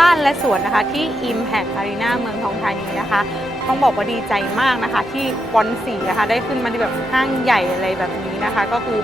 บ้านและสวนนะคะ ที่ Impact Arena เมืองทองธานีนะคะ ต้องบอกว่าดีใจมากนะคะ ที่บอลสีนะคะได้ขึ้นมาในแบบห้างใหญ่อะไรแบบนี้นะคะ ก็คือ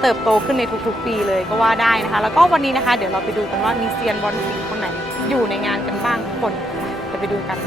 เติบโตขึ้นในทุกๆ ปีเลยก็ว่าได้นะคะ แล้วก็วันนี้นะคะ เดี๋ยวเราไปดูกันว่ามีเซียนบอลสีคนไหน อยู่ในงานกันบ้างทุกคนจะไปดูกัน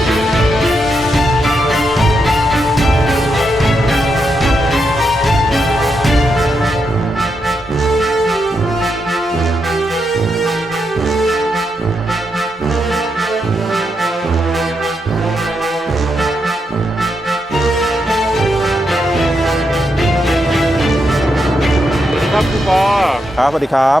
ครับสวัสดีครับ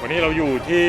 วันนี้เราอยู่ที่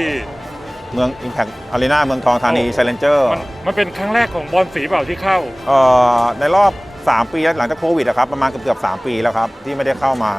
เมือง Impact Arena เมืองทองธานีโอ้ Challenger มันมันเป็นครั้งแรกของบอลสีเปล่าที่เข้าเอ่อในรอบ 3 ปีหลังจากโควิดอะครับ ประมาณเกือบเกือบ3ปีแล้วครับ ที่ไม่ได้เข้ามา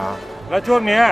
แล้วช่วงเนี้ย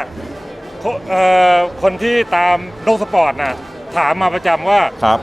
โคเอ่อคนที่ตามโลกสปอร์ตน่ะถามมาประจำว่าครับ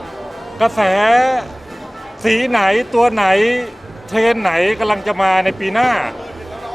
กระแสสีไหนตัวไหน เทรนไหนกำลังจะมาในปีหน้า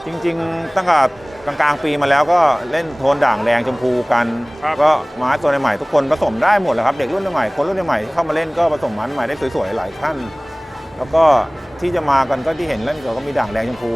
จริงๆ ตั้งแต่ กลางๆปีมาแล้วก็เล่นโทนด่างแดงชมพูกัน ครับ ก็ไม้ตัวใหม่ๆทุกคนผสมได้หมดแหละครับ เด็กรุ่นใหม่ๆคนรุ่นใหม่ๆที่เข้ามาเล่นก็ผสมไม้ใหม่ได้สวยๆหลายท่าน แล้วก็ที่จะมากันก็ที่เห็นเล่นก็มีด่างแดงชมพู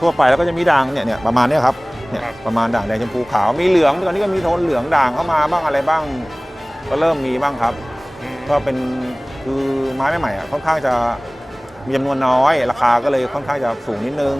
ทั่วไปแล้วก็จะมีด่างเนี่ยเนี่ยประมาณเนี้ยครับเนี่ยครับประมาณด่างแดงชมพูขาวมีเหลืองตอนนี้ก็มีโทนเหลืองด่างเข้ามาบ้างอะไรบ้าง ก็เริ่มมีบ้างครับ อืม ก็เป็นคือไม้ใหม่ๆอะค่อนข้างจะมีจำนวนน้อย ราคาก็เลยค่อนข้างจะสูงนิดนึง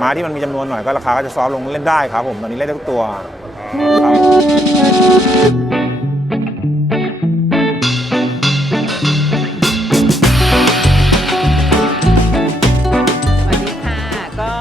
ม้ที่มันมีจำนวนหน่อยก็ราคาก็จะซอฟลงเล่นได้ครับผมตอนนี้เล่นได้ทุกตัวครับสวัสดีค่ะ ก็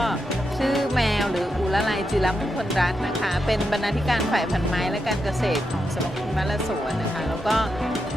ชื่อแมวหรืออุลไลจิรมงคลรัตน์นะคะ เป็นบรรณาธิการฝ่ายพันไม้และการเกษตรของสมาคมบ้านละสวนนะคะ แล้วก็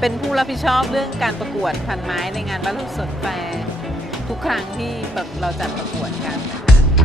เป็นผู้รับผิดชอบเรื่องการประกวดพันไม้ในงานบ้านและสวนแฟร์ทุกครั้งที่แบบเราจัดประกวดกันนะคะ ม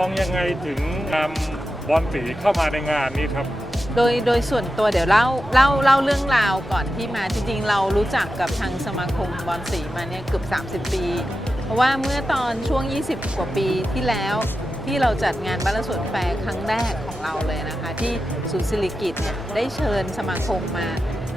องยังไงถึงนำบอลสีเข้ามาในงานนี้ครับ โดยโดยส่วนตัวเดี๋ยวเล่าเล่าเล่าเรื่องราวก่อนที่มาจริงๆ เรารู้จักกับทางสมาคมบอลสีมาเนี่ยเกือบ 30 ปี เพราะว่าเมื่อตอนช่วง 20 กว่าปีที่แล้วที่เราจัดงานบ้านละสวนแฟร์ครั้งแรกของเราเลยนะคะ ที่ศูนย์ศิริกิตเนี่ยได้เชิญสมาคมมา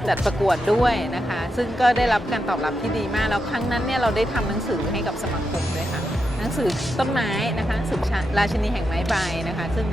จัดประกวดด้วยนะคะ ซึ่งก็ได้รับการตอบรับที่ดีมาก แล้วครั้งนั้นเนี่ยเราได้ทำหนังสือให้กับสมาคมด้วยค่ะ หนังสือต้นไม้นะคะหนังสือราชินีแห่งไม้ใบนะคะ ซึ่ง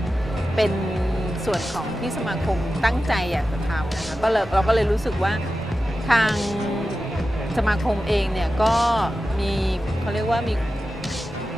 เป็นส่วนของที่สมาคมตั้งใจอยากจะทำนะคะก็เลยเราก็เลยรู้สึกว่าทาง สมาคมเองเนี่ยก็มีเขาเรียกว่ามี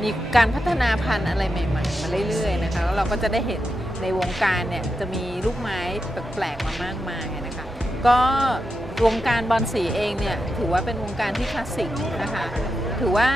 มีการพัฒนาพันธุ์อะไรใหม่ ๆ มาเรื่อยๆนะคะแล้วเราก็จะได้เห็นในวงการเนี่ยจะมีลูกไม้แปลกๆมามากมายนะคะก็วงการบอลสีเองเนี่ยถือว่าเป็นวงการที่คลาสสิกนะคะถือว่า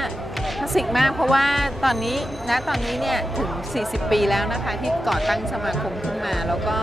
คลาสสิกมากเพราะว่าตอนนี้ณตอนนี้เนี่ยถึง 40 ปีแล้วนะคะที่ก่อตั้งสมาคมขึ้นมา แล้วก็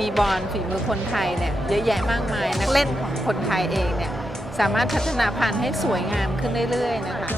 มีบอลฝีมือคนไทยเนี่ยเยอะแยะมากมายนักเล่นของคนไทยเองเนี่ย สามารถพัฒนาพันธุ์ให้สวยงามขึ้นเรื่อยๆนะคะ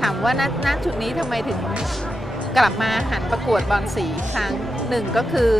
ถามว่าณณจุดนี้ทำไมถึงกลับมาหันประกวดบอลสีครั้งหนึ่งก็คือ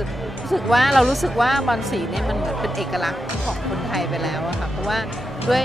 รู้สึกว่าเรารู้สึกว่าบอลสีเนี่ยมันเหมือนเป็นเอกลักษณ์ของคนไทยไปแล้วอะค่ะเพราะว่าด้วย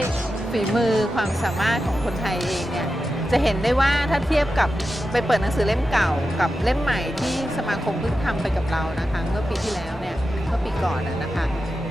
ฝีมือความสามารถของคนไทยเองเนี่ยจะเห็นได้ว่าถ้าเทียบกับไปเปิดหนังสือเล่มเก่ากับเล่มใหม่ที่สมาคมเพิ่งทำไปกับเรานะคะเมื่อปีที่แล้วเนี่ยเมื่อปีก่อนนะคะ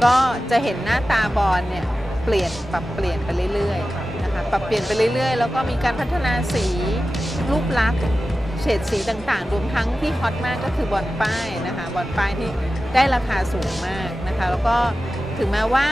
ก็จะเห็นหน้าตาบอลเนี่ย เปลี่ยนปรับเปลี่ยนไปเรื่อยๆนะคะปรับเปลี่ยนไปเรื่อยๆ แล้วก็มีการพัฒนาสีรูปลักษณ์เฉดสีต่างๆ รวมทั้งที่ฮอตมากก็คือบอลป้ายนะคะบอลป้ายที่ได้ราคาสูงมากนะคะแล้วก็ถึงแม้ว่า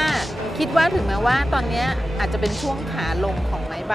คิดว่าถึงแม้ว่าตอนนี้อาจจะเป็นช่วงขาลงของไม้ใบ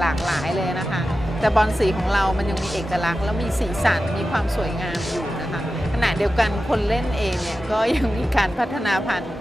หลากหลายเลยนะคะ แต่บอลสีของเรามันยังมีเอกลักษณ์ แล้วมีสีสันมีความสวยงามอยู่นะคะขณะเดียวกันคนเล่นเองเนี่ยก็ยังมีการพัฒนาพันธุ์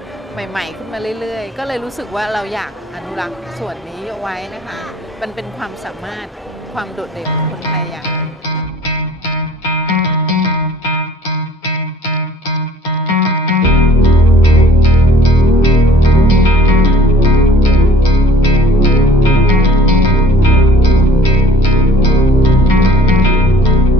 ใหม่ ๆ ขึ้นมาเรื่อย ๆ ก็เลยรู้สึกว่าเราอยากอนุรักษ์ส่วนนี้เอาไว้นะคะ มันเป็นความสามารถความโดดเด่นของคนไทยอย่าง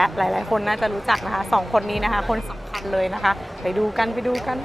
แล้วหลาย ๆ คนน่าจะรู้จักนะคะสองคนนี้นะคะ คนสำคัญเลยนะคะ ไปดูกันไปดูกัน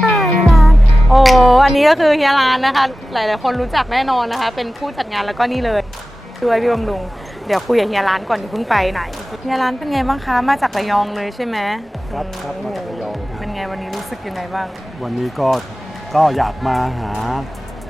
เฮียรานโอ้อันนี้ก็คือเฮียรานนะคะ หลาย ๆ คนรู้จักแน่นอนนะคะ เป็นผู้จัดงานแล้วก็นี่เลยด้วยพี่บำรุงเดี๋ยวคุยกับเฮียร้านก่อนอย่าเพิ่งไปไหนเฮียร้านเป็นไงบ้างคะมาจากระยองเลยใช่ไหมครับครับมาจากระยองครับเป็นไงวันนี้รู้สึกยังไงบ้าง วันนี้ก็ก็อยากมาหา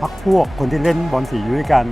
พักพวกคนที่เล่นบอลสีอยู่ด้วยกัน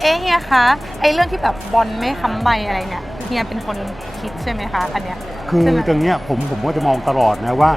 เอ๊ะเฮียคะไอเรื่องที่แบบบอลไม่ค้ำใบอะไรเนี่ยเฮียเป็นคนคิดใช่ไหมคะอันเนี้ยคือใช่ไหมตรงเนี้ยผมผมก็จะมองตลอดนะว่า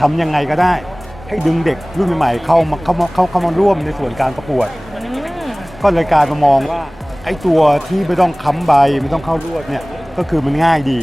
ทำยังไงก็ได้ ให้ดึงเด็กรุ่นใหม่ๆเข้ามาเข้ามาเข้าเข้ามาร่วมในส่วนการประกวดอืมก็เลยกลารมามองว่าไอ้ตัวที่ไม่ต้องค้ำใบไม่ต้องเข้าลวดเนี่ยก็คือมันง่ายดี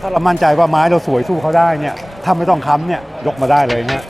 ถ้าเรามั่นใจว่าไม้เราสวยสู้เขาได้เนี่ยถ้าไม่ต้องค้ำเนี่ยยกมาได้เลยฮะ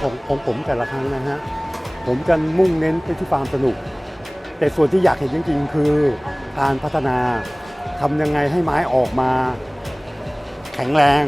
ของของผมแต่ละครั้งนะฮะ ผมจะมุ่งเน้นไปที่ความสนุก แต่ส่วนที่อยากเห็นจริงๆ คือการพัฒนาทำยังไงให้ไม้ออกมา แข็งแรง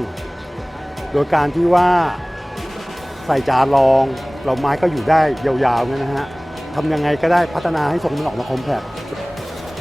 โดยการที่ว่าใส่จานรอง เราไม้ก็อยู่ได้ยาวๆเนี่ยนะฮะทำยังไงก็ได้พัฒนาให้ทรงมันออกมาคอมแพค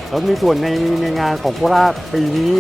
แล้วในส่วนในในงานของโคราชปีนี้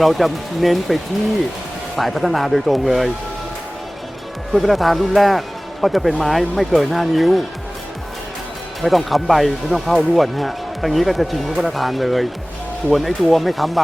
เราจะเน้นไปที่สายพัฒนาโดยตรงเลยถ้วยพระราชทานรุ่นแรก ก็จะเป็นไม้ไม่เกิน 5 นิ้ว ไม่ต้องค้ำใบไม่ต้องเข้าลวดฮะตรงนี้ก็จะชิงถ้วยพระราชทานเลย ส่วนไอ้ตัวไม่ค้ำใบ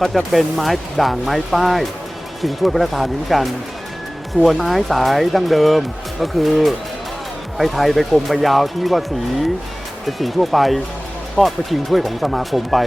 ก็จะเป็นไม้ด่างไม้ป้ายชิงถ้วยพระราชทานเหมือนกัน ส่วนไม้สายดั้งเดิมก็คือไปไทยไปกรมไปยาวที่ว่าสีเป็นสีทั่วไป ก็ไปชิงถ้วยของสมาคมไป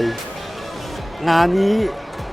งานนี้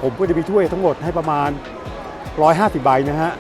ผมก็จะมีถ้วยทั้งหมดให้ประมาณ 150 ใบนะฮะ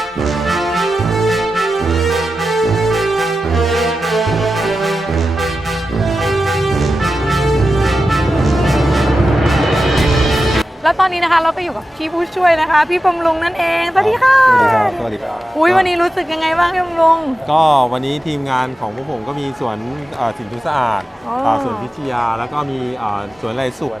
แล้วตอนนี้นะคะเราก็อยู่กับพี่ผู้ช่วยนะคะ พี่บำรุงนั่นเองสวัสดีค่ะสวัสดีครับสวัสดีครับอุ้ยวันนี้รู้สึกยังไงบ้างพี่บำรุง ก็วันนี้ทีมงานของพวกผมก็มีสวนเอ่อสินทุสะอาดอ๋อาสวนพิชยา แล้วก็มีเอ่อสวนไรสวน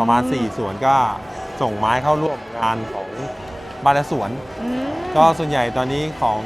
ประมาณ 4 สวนก็ส่งไม้เข้าร่วมงานของบ้านและสวน อืมก็ส่วนใหญ่ตอนนี้ของ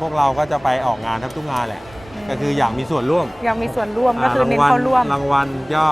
พวกเราก็จะไปออกงานแทบทุกงานแหละ ก็คืออยากมีส่วนร่วมอยากมีส่วนร่วมก็คือรางเน้นวัลเข้าร่วม รางวัลก็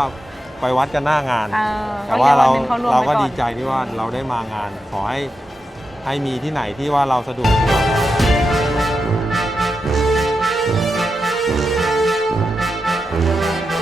ไปวัดกันหน้างานอ่าแต่ว่าเราก็เรียกน้นเข้ร่วมเราไว้ก็อน ดีใจที่ว่าเราได้มางาน ขอให้ให้มีที่ไหนที่ว่าเราสะดวก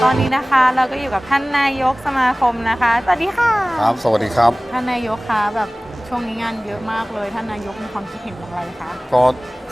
ตอนนี้นะคะเราก็อยู่กับท่านนายกสมาคมนะคะ สวัสดีค่ะ ครับ สวัสดีครับ ท่านนายกคะแบบช่วงนี้งานเยอะมากเลย ท่านนายกมีความคิดเห็นอย่างไรคะ ก็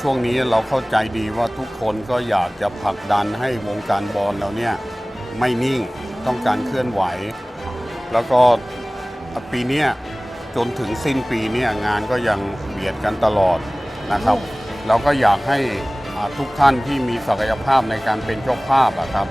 ช่วงนี้เราเข้าใจดีว่าทุกคนก็อยากจะผลักดันให้วงการบอลเราเนี่ยไม่นิ่ง ต้องการเคลื่อนไหว แล้วก็ปีเนี้ยจนถึงสิ้นปีเนี่ยงานก็ยังเบียดกันตลอดนะครับ เราก็อยากให้อ่าทุกท่านที่มีศักยภาพในการเป็นเจ้าภาพอะครับ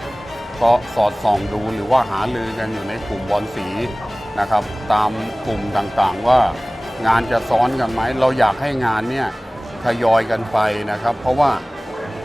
ก็สอดส่องดูหรือว่าหาลือกันอยู่ในกลุ่มบอลสีนะครับ ตามกลุ่มต่างๆว่างานจะซ้อนกันไหมเราอยากให้งานเนี่ยทยอยกันไปนะครับ เพราะว่า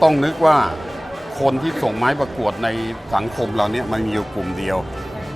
ต้องนึกว่า คนที่ส่งไม้ประกวดในสังคมเราเนี่ยมันมีอยู่กลุ่มเดียว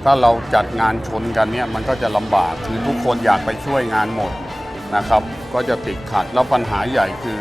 ถ้าเราจัดงานชนกันเนี่ยมันก็จะลำบากคือทุกคนอยากไปช่วยงานหมดนะครับ ก็จะติดขัดแล้วปัญหาใหญ่คือ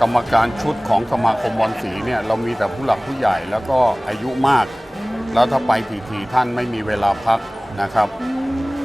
กรรมการชุดของสมาคมบอลสีเนี่ยเรามีแต่ผู้หลักผู้ใหญ่แล้วก็อายุมาก แล้วถ้าไปทีๆท่านไม่มีเวลาพักนะครับ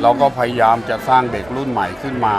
เราก็พยายามจะสร้างเด็กรุ่นใหม่ขึ้นมา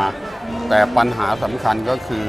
แต่ปัญหาสำคัญก็คือ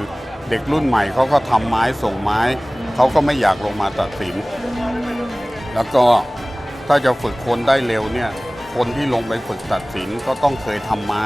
เด็กรุ่นใหม่เขาก็ทำไม้ส่งไม้ เขาก็ไม่อยากลงมาตัดสิน แล้วก็ถ้าจะฝึกคนได้เร็วเนี่ยคนที่ลงไปฝึกตัดสินก็ต้องเคยทำไม้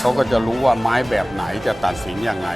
เขาก็จะรู้ว่าไม้แบบไหนจะตัดสินยังไง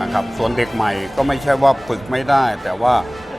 นะครับ ส่วนเด็กใหม่ก็ไม่ใช่ว่าฝึกไม่ได้ แต่ว่า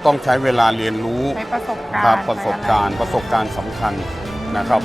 ต้องใช้เวลาเรียนรู้ใช้ประสบการณ์ครับประสบการณ์ประสบการณ์สำคัญนะครับ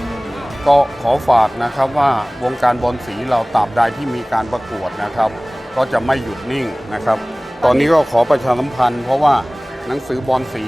ก็ขอฝากนะครับว่าวงการบอลสีเราตราบใดที่มีการประกวดนะครับ ก็จะไม่หยุดนิ่งนะครับ ตอนนี้ก็ขอประชาสัมพันธ์ เพราะว่าหนังสือบอลสี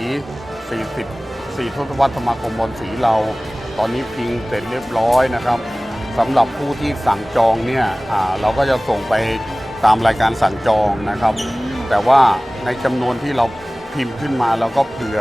40 4ทศวรรษสมาคมบอลสีเรา ตอนนี้พิงเสร็จเรียบร้อยนะครับสำหรับผู้ที่สั่งจองเนี่ยเราก็จะส่งไปตามรายการสั่งจองนะครับ แต่ว่าในจำนวนที่เราพิมพ์ขึ้นมาเราก็เผื่อ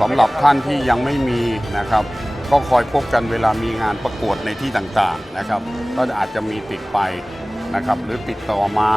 สำหรับท่านที่ยังไม่มีนะครับ ก็คอยพบกันเวลามีงานประกวดในที่ต่างๆนะครับ ก็อาจจะมีติดไป นะครับ หรือติดต่อมา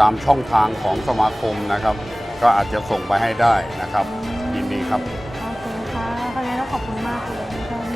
ตามช่องทางของสมาคมนะครับ ก็อาจจะส่งไปให้ได้นะครับยินดีครับ โอเคค่ะครั้งนี้ต้องขอบคุณมากเลย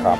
ครับ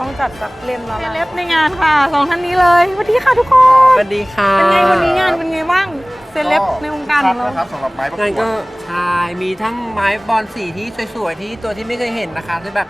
ต้องจัดสักเล่มแล้วเล็บในงานค่ะสองท่านนี้เลยสวัสดีค่ะทุกคนสวัสดีค่ะเป็นไงวันนี้งานเป็นไงบ้างเซเลบในวงการของเรานะครับสำหรับไม้ประกงานวก็ดใช่มีทั้งไม้บอลสีที่สวยๆที่ตัวที่ไม่เคยเห็นนะคะที่แบบ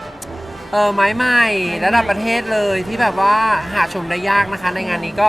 เออไม้ใหม่ระดับประเทศเลยที่แบบว่าหาชมได้ยากนะคะ ในงานนี้ก็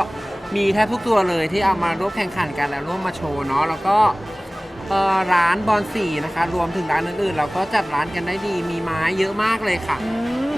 มีแทบทุกตัวเลยที่เอามาร่วมแข่งขันกันแล้วร่วมมาโชว์เนาะแล้วก็เอ่อร้านบอลสีนะคะ รวมถึงร้านอื่นๆเราก็จัดร้านกันได้ดีมีไม้เยอะมากเลยค่ะ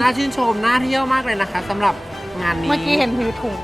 น่าชื่นชมน่าเที่ยวมากเลยนะคะสำหรับงานนี้ เมื่อกี้เห็นถือถุง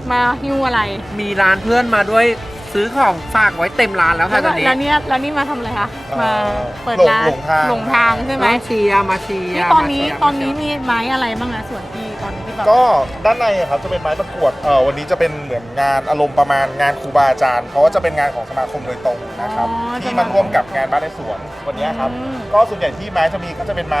มาหิ้วอะไร มีร้านเพื่อนมาด้วย ซื้อของฝากไว้เต็มร้านแล้วแล้ค่ะวตก็อนนี้แล้วเนี่ยแล้วนี่มาทำอะไรคะเอ่มาอเปิดหลงร้านหลงทาง หลงทางใช่ไหมมาเชียร์มาเชียนี่ร์ตอนนี้มาเชียร์ตอนนี้มาเชียร์มีไม้อะไรบ้างนะส่วนที่ตอนนี้ที่แบบก็ด้านในอะครับจะเป็นไม้ประกวดเอ่อวันนี้จะเป็นเหมือนงานอารมณ์ประมาณงานครูบาอาจารย์ เพราะว่าจะเป็นงานของสมาคมโดยตรงนะครับอ๋อที่มาร่วมกับงานบ้านในสวนวันนี้ครับ อืม ก็ส่วนใหญ่ที่ไม้จะมีก็จะเป็นไม้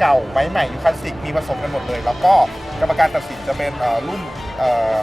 เก่าไม้ใหม่ยูคลาสสิกมีผสมกันหมดเลย แล้วก็กรรมการตัดสินจะเป็นเอ่อรุ่นเอ่อ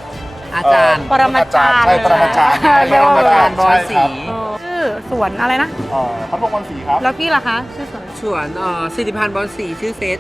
อาจารย์เปรมาจารย์ใช่ปรมาจารย์เรียกว่าปรมาจารย์บอลสีเออชื่อสวนอะไรนะเอ่อพัดลมบอลสีครับ แล้วพี่ล่ะคะ ชื่อสวนส่วนเอ่อสิริพันธ์บอลสีชื่อเซต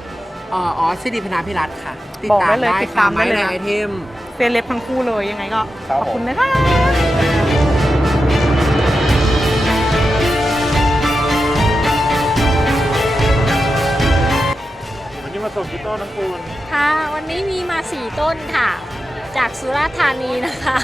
เอ่ออ๋อสิริพนาพิรัตน์ค่ะ ติดบอกตาได้มเลยได้ติดค่ะตามได้ไม้เลยในนะไอเทมเซเลบทั้งคู่เลยยังไงก็ครับขอบคุณผมนะคะวันนี้มาส่งกีต้นน้ำปูนค่ะ วันนี้มีมาสี่ต้นค่ะ จากสุราษฎร์ธานีนะคะ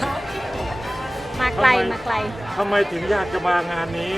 มาไกลทำไม มาไกล ทำไมถึงอยากจะมางานนี้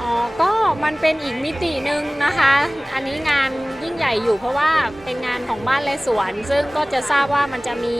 อ๋อ ก็มันเป็นอีกมิติหนึ่งนะคะ อันนี้งานยิ่งใหญ่อยู่เพราะว่าเป็นงานของบ้านและสวน ซึ่งก็จะทราบว่ามันจะมี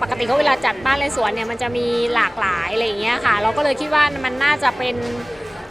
ปกติเขาเวลาจัดบ้านและสวนเนี่ยมันจะมีหลากหลายอะไรอย่างเงี้ยค่ะ เราก็เลยคิดว่ามันน่าจะเป็น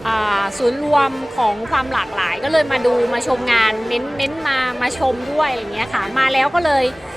อ่าศูนย์รวมของความหลากหลาย ก็เลยมาดูมาชมงานเน้นเน้นมามาชมด้วยอะไรอย่างเงี้ยค่ะ มาแล้วก็เลยอ่า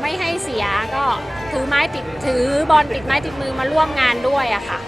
ไม่ให้เสียก็ถือไม้ติดถือบอลติดไม้ติดมือมาร่วมงานด้วยอะค่ะ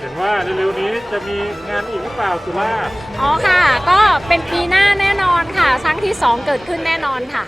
เห็นว่าเร็วๆนี้จะมีงานอีกหรือเปล่าสุราษฎร์อ๋อค่ะ ก็เป็นปีหน้าแน่นอนค่ะครั้งที่ 2 เกิดขึ้นแน่นอนค่ะ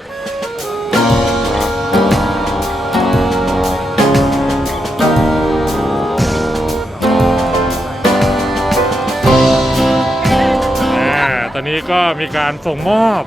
อ่าตอนนี้ก็มีการส่งมอบ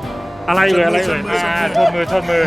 อะไรเอ่ยอะไรเอ่ยอ่าชนมือชนมือ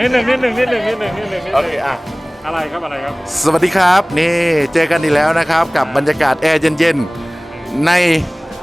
นิดหนึ่งนิดหนึ่งนิดหนึ่งนิดหนึ่งนิดหนึ่งนิดหโอนึ่เคงอะ อะไรครับอะไรครับ สวัสดีครับ นี่ เจอกันอีกแล้วนะครับ กับบรรยากาศแอร์เย็นๆ ใน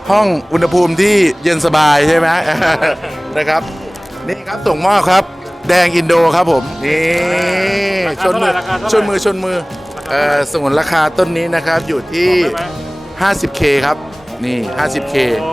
ห้องอุณหภูมิที่เย็นสบายใช่ไหม นะครับ นี่ครับส่งมอบครับ แดงอินโดครับผม นี่ราคาชนมือเท่าไหร่ราคาเท่าไหร่ชนมือชนมือเอ่อสมุนราคาต้นนี้นะครับอยู่ที่ บอกได้ไหม 50K ครับ นี่ 50K โอ้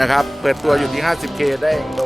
นะครับ เปิดตัวอยู่ที่ 50K ได้อินโด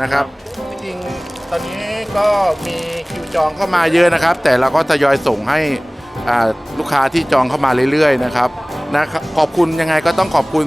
นะครับจริงๆตอนนี้ก็มีคิวจองเข้ามาเยอะนะครับ แต่เราก็ทยอยส่งให้อ่าลูกค้าที่จองเข้ามาเรื่อยๆนะครับนะครับขอบคุณยังไงก็ต้องขอบคุณ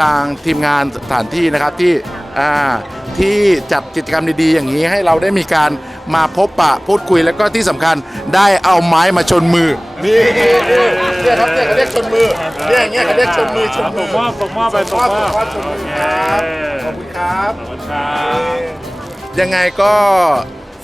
ทางทีมงานสถานที่นะครับที่อ่าที่จัดกิจกรรมดีๆอย่างนี้ให้เราได้มีการ มาพบปะพูดคุยแล้วก็ที่สำคัญได้เอาไม้มาชนมือนี่เนี่ยครับเนี่ยเขาเรียกชนมือเนี่ยอย่างเงี้ยเขาเรียกชนมือชนมืส่องมอบส่งมอบไปส่งมอบชนมือครับขอบคุณครับขอบคุณครับ ยังไงก็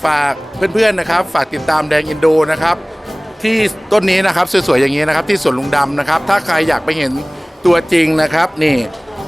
ฝากเพื่อนๆนะครับ ฝากติดตามแดงอินโดนะครับ ที่ต้นนี้นะครับสวยๆอย่างนี้นะครับ ที่สวนลุงดำนะครับ ถ้าใครอยากไปเห็นตัวจริงนะครับ นี่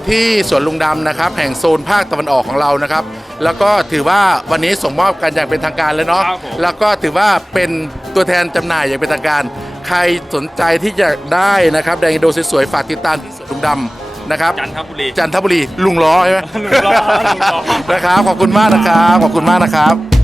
ที่สวนลุงดำนะครับ แห่งโซนภาคตะวันออกของเรานะครับ แล้วก็ถือว่าวันนี้ส่งมอบกันอย่างเป็นทางการแล้วเนาะครับผม แล้วก็ถือว่าเป็นตัวแทนจำหน่ายอย่างเป็นทางการ ใครสนใจที่จะได้นะครับแดงอินโดสวยๆฝากติดตามที่สวนลุงดำนะครับ จันทบุรี จันทบุรีลุงล้อใช่ไหมลุงล้อลุงล้อ นะครับขอบคุณมากนะครับขอบคุณมากนะครับ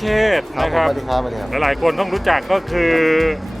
เชษฐ์นะครับ สวัสดีครับสวัสดีครับ หลายๆคนต้องรู้จักก็คือ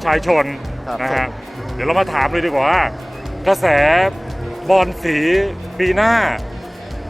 ชายชนครับ นะฮะเดี๋ยวเรามาถามเลยดีกว่าว่ากระแสบอลสีปีหน้า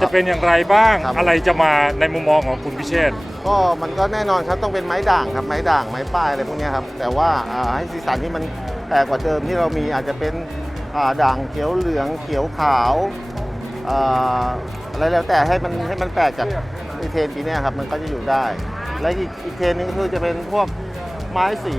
จะเป็นอย่างไรบ้าง ครับ อะไรจะมาในมุมมองของคุณพิเชษฐ์ ก็มันก็แน่นอนครับต้องเป็นไม้ด่างครับไม้ด่างไม้ป้ายอะไรพวกเนี้ยครับแต่ว่าอ่าให้สีสันที่มันแปลกกว่าเดิมที่เรามีอาจจะเป็นอ่าด่างเขียวเหลืองเขียวขาวอ่าอะไรแล้วแต่ให้มันให้มันแปลกจากในเทรนปีเนี้ยครับมันก็จะอยู่ได้ และอีกอีกเทรนหนึงก็คือจะเป็นพวกไม้สี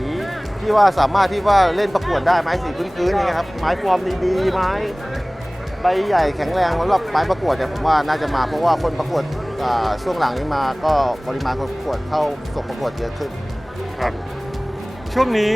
ที่ว่าสามารถที่ว่าเล่นประกวดได้ไม้สีพื้นๆอย่างเงี้ยครับไม้ฟอร์มดีๆไม้ใบใหญ่แข็งแรงสำหรับไม้ประกวดเนี่ยผมว่าน่าจะมาเพราะว่าคนประกวดอ่าช่วงหลังนี้มาก็ปริมาณคนประกวดเข้าส่งประกวดเยอะขึ้น ครับช่วงนี้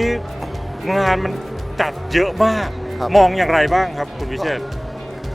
งานมันจัดเยอะมาก ครับ มองอย่างไรบ้างครับ คุณวิเชษฐ์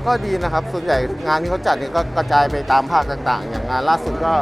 ก็ดีนะครับ ส่วนใหญ่งานที่เขาจัดเนี่ยก็กระจายไปตามภาคต่าง ๆ อย่างงานล่าสุดก็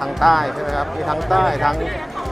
ทางใต้ใช่ไหมครับมีทางใต้ทาง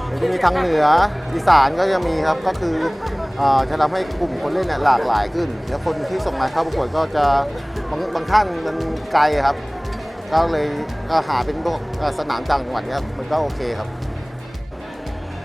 เดี๋ยวจะมีทางเหนืออีสานก็จะมีครับก็คือเอ่อจะทำให้กลุ่มคนเล่นเนี่ยหลากหลายขึ้น แล้วคนที่ส่งมาเข้าประกวดก็จะบางบางท่านมันไกลครับ ก็เลยก็หาเป็นพวกเอ่อสนามต่างจังหวัดเนี่ยครับมันก็โอเคครับ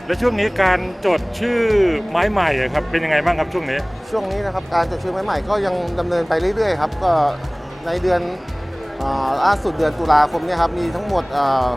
และช่วงนี้การจดชื่อไม้ใหม่อะครับเป็นยังไงบ้างครับช่วงนี้ ช่วงนี้นะครับการจดชื่อไม้ใหม่ก็ยังดำเนินไปเรื่อยๆครับก็ในเดือนเอ่อล่าสุดเดือนตุลาคมเนี่ยครับมีทั้งหมดเอ่อ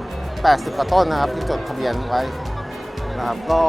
80กว่าต้นนะครับที่จดทะเบียนไว้นะครับ ก็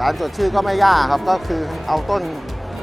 การจดชื่อก็ไม่ยากครับ ก็คือเอาต้น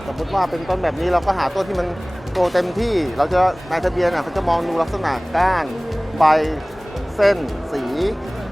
สมมติว่าเป็นต้นแบบนี้เราก็หาต้นที่มันโตเต็มที่ เราจะนายทะเบียนอะเขาจะมองดูลักษณะก้านใบเส้นสี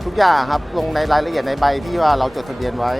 ทุกอย่างครับลงในรายละเอียดในใบที่ว่าเราจดทะเบียนไว้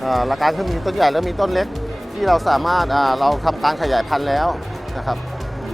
เอ่อหลักการคือมีต้นใหญ่แล้วมีต้นเล็กที่เราสามารถอ่าเราทำการขยายพันธุ์แล้วนะครับ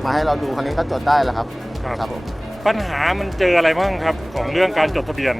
มาให้เราดูคันนี้ก็จดได้แล้วครับครับครับผม ปัญหามันเจออะไรบ้างครับของเรื่องการจดทะเบียน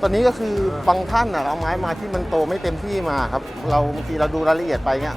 ตอนนี้ก็คือบางท่านน่ะเอาไม้มาที่มันโตไม่เต็มที่มาครับ เราบางทีเราดูรายละเอียดไปเนี่ย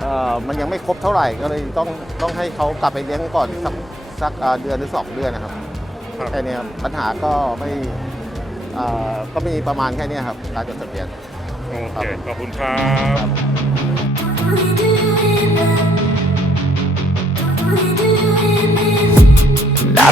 เอ่อมันยังไม่ครบเท่าไหร่ก็เลยต้องต้องให้เขากลับไปเลี้ยงก่อนสักสักอ่าเดือนหรือสองเดือนนะครับครับ แค่เนี้ยครับปัญหาก็ไม่เอ่อก็มีประมาณแค่เนี้ยครับการจดทะเบียน โอเค ขอบคุณครับ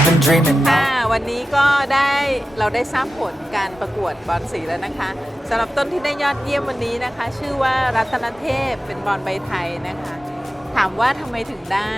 been dreaming ค่ะ วันนี้ก็ได้เราได้ทราบผลการประกวดบอลสีแล้วนะคะสำหรับต้นที่ได้ยอดเยี่ยมวันนี้นะคะ ชื่อว่ารัตนเทพเป็นบอลใบไทยนะคะ ถามว่าทำไมถึงได้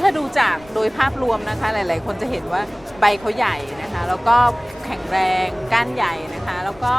ถ้าดูจากโดยภาพรวมนะคะ หลาย ๆ คนจะเห็นว่าใบเขาใหญ่นะคะ แล้วก็แข็งแรงก้านใหญ่นะคะ แล้วก็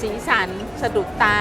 สีสันสะดุดตา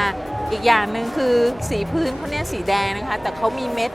อีกอย่างหนึ่งคือสีพื้นเขาเนี่ยสีแดงนะคะ แต่เขามีเม็ด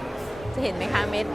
จะเห็นไหมคะเม็ด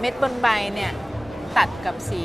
เม็ดบนใบเนี่ย ตัดกับสี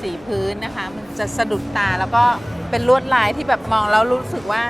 สีพื้นนะคะ มันจะสะดุดตาแล้วก็เป็นลวดลายที่แบบมองแล้วรู้สึกว่า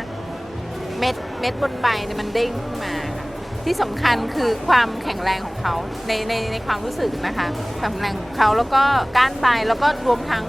เม็ดเม็ดบนใบเนี่ยมันเด้งขึ้นมาค่ะที่สำคัญคือความแข็งแรงของเขาในในในความรู้สึกนะคะความแข็งแรงของเขาแล้วก็ก้านใบแล้วก็รวมทั้ง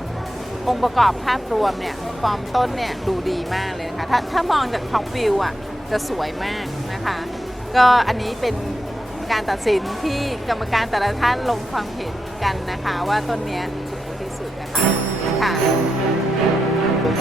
องค์ประกอบภาพรวมเนี่ยฟอร์มต้นเนี่ยดูดีมากเลยนะคะถ้าถ้ามองจากท็อปวิวอะจะสวยมากนะคะ ก็อันนี้เป็น การตัดสินที่กรรมการแต่ละท่านลงความเห็นกันนะคะ ว่าต้นเนี้ยถูกที่สุดนะคะค่ะ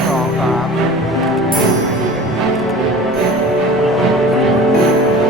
สองสาม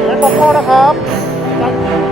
และบอกพ่อนะครับ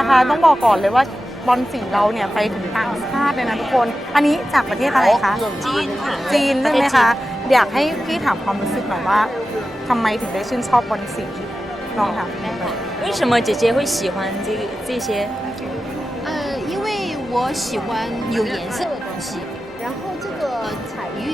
นนี้เลยนะคะ ต้องบอกก่อนเลยว่าบอลสีเราเนี่ยไปถึงต่างชาติเลยนะทุกคน อันนี้จากประเทศอะไรคะ จีนค่ะ จีนใช่ไหมคะ อยากให้พี่ถามความรู้สึกหน่อยว่าทำไมถึงได้ชื่นชอบบอลสีลองถามได้ไหม 为什么姐姐会喜欢这个这些？呃，因为我喜欢有颜色的东西，然后这个彩玉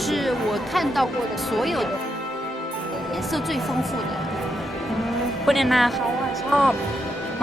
是我看到过的所有的颜色最丰富的。 คุณแอนนาเขาอะชอบ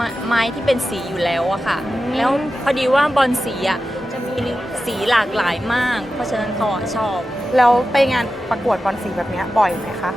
ไม้ไม้ที่เป็นสีอยู่แล้วอะค่ะ แล้วพอดีว่าบอลสีอะจะมีสีหลากหลายมาก เพราะฉะนั้นเขาอะชอบ แล้วไปงานประกวดบอลสีแบบเนี้ยบ่อยไหมคะ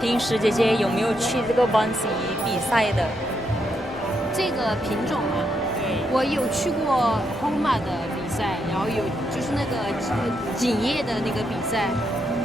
平时姐姐有没有去这个บอลสี比赛的？这个品种啊，我有去过 Homa 的比赛，然后有就是那个呃锦叶的那个比赛，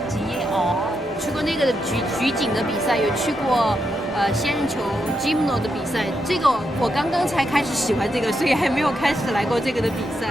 锦叶哦，去过那个举举锦的比赛，有去过 呃仙人球 Gymno 的比赛。这个我刚刚才开始喜欢这个，所以还没有开始来过这个的比赛。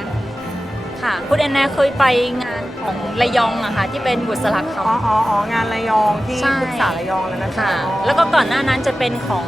ค่ะ คุณแอนนาเคยไปงานของระยองอะค่ะ ที่เป็นบุษราค อ๋ออ๋ออ๋องานระยองที่ ใช่ ปรึกษาระยองแล้วนะ ำ คะ ค่ะ อ๋อ แล้วก็ก่อนหน้านั้นจะเป็นของ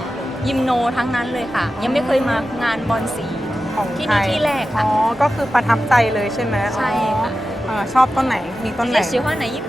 ยิมโนทั้งนั้นเลยค่ะ ยังไม่เคยมางานบอลสี ของ ที่ ไท นี่ ย ที่แรกค่ะ อ๋อ ก็คือประทับใจเลยใช่ไหม ใช่ค่ะ อ๋อเอ่อชอบต้นไหน มีต้นไหน 姐喜欢哪一颗？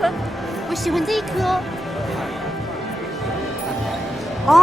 我喜欢这一颗， อ๋อ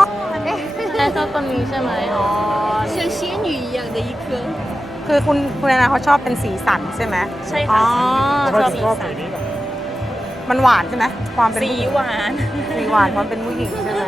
ใช่ชอบต้นนี้ใช่ไหมอ๋อ 像仙女一样的一颗。 คือคุณคุณแอนนาเขาชอบเป็นสีสันใช่ไหม ใช่ อ๋อ ค่ะ ชอบ สี ชอบ สั สี น นี้ป่ะ มันหวานใช่ไหมความเป็น สี ผู้หญิง หวาน สีหวานความเป็นผู้หญิงใช่ไหม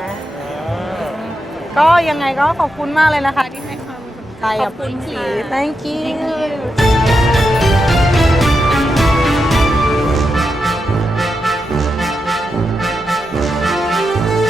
ก็ยังไงก็ขอบคุณมากเลยนะคะ ที่ให้ความสนใจกับ ขอบคุณ สี ค่ะ thank you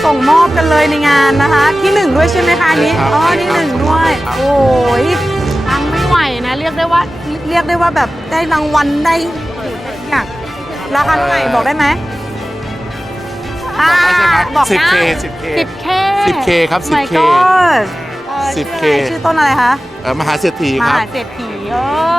ส่งมอบกันเลยในงานนะคะ ที่หนึ่งด้วยใช่ไหมคะอันนี้ใช่ครับอ๋อที่หนึ่งด้วยโอ้ยทำไม่ไหวนะ เรียกได้ว่าเรียกได้ว่าแบบได้รางวัลได้อย่างราคาเท่าไหร่บอกได้ไหมบอกได้ใช่ไหม บอก 10K ได้ 10K 10K 10K ครับ My10K God เอ่อ 10K ชื่ออะไรชื่อต้นอะไรคะเอ่อมหาเศรษฐีมครับ หาเศรษฐีเอ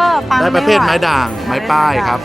อปังได้ประเภทหว ไม้ด่าง ไม้ป้ายครับ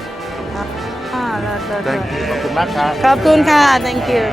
อ่าเลิศเลิศ Thank you ขอบคุณมากครับ ขอบคุณค่ะ thank you